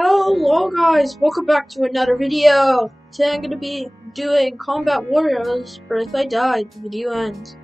Hello guys, welcome back to another video. Today I'm going to be doing Combat Warriors, or if I die, the video ends.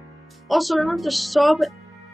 Also remember to sub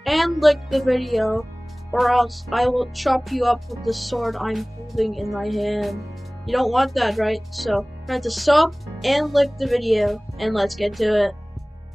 and like the video, or else I will chop you up with the sword I'm holding in my hand. You don't want that, right? So remember to sub and like the video, and let's get to it.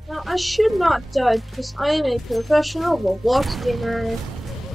Now I should not die because I am a professional Roblox gamer.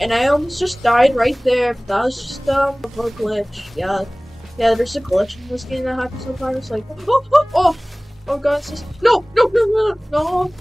And I almost just died right there, but that was just um, a glitch. Yeah, yeah, there's a glitch in this game that happens sometimes. Like, oh, oh, oh, oh god, no, no, no, no, no,